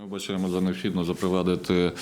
Ми вбачаємо за необхідно запровадити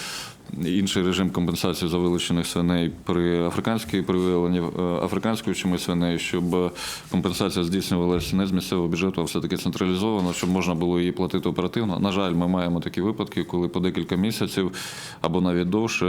інший режим компенсації за вилучених свиней при африканській при виявленні е, африканської чуми свиней, щоб компенсація здійснювалася не з місцевого бюджету, а все-таки централізовано, щоб можна було її платити оперативно. На жаль, ми маємо такі випадки, коли по декілька місяців або навіть довше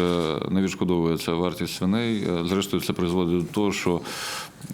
не відшкодовується вартість свиней. Е, Зрештою, це призводить до того, що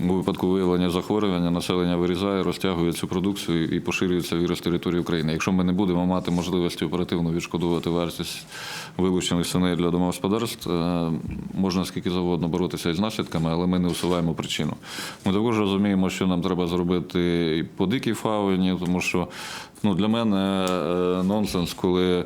у випадку виявлення захворювання населення вирізає, розтягує цю продукцію і поширюється вірус території України. Якщо ми не будемо мати можливості оперативно відшкодувати вартість вилучених свиней для домогосподарств, е, можна скільки завгодно боротися із наслідками, але ми не усуваємо причину. Ми також розуміємо, що нам треба зробити по дикій фауні, тому що ну, для мене е, нонсенс, коли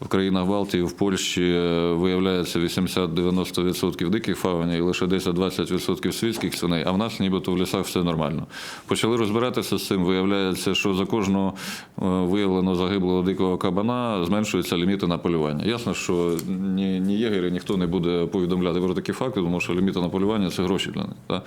в країнах Балтії, в Польщі е, виявляється 80-90% диких фауні і лише 10-20% світських свиней, а в нас нібито в лісах все нормально. Почали розбиратися з цим. Виявляється, що за кожного е, виявлено загиблого дикого кабана зменшуються ліміти на полювання. Ясно, що ні, ні єгері, ніхто не буде повідомляти про такі факти, тому що ліміти на полювання це гроші для них. Так?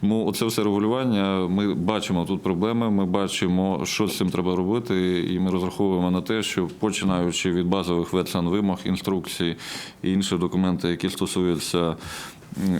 Тому оце все регулювання. Ми бачимо тут проблеми, ми бачимо, що з цим треба робити, і ми розраховуємо на те, що починаючи від базових ветсан-вимог, інструкцій і інші документи, які стосуються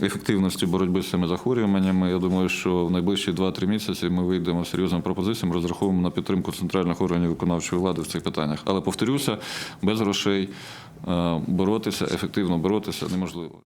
ефективності боротьби з цими захворюваннями. Я думаю, що в найближчі 2-3 місяці ми вийдемо з серйозними пропозиціями, розраховуємо на підтримку центральних органів виконавчої влади в цих питаннях. Але повторюся, без грошей е, боротися, ефективно боротися неможливо.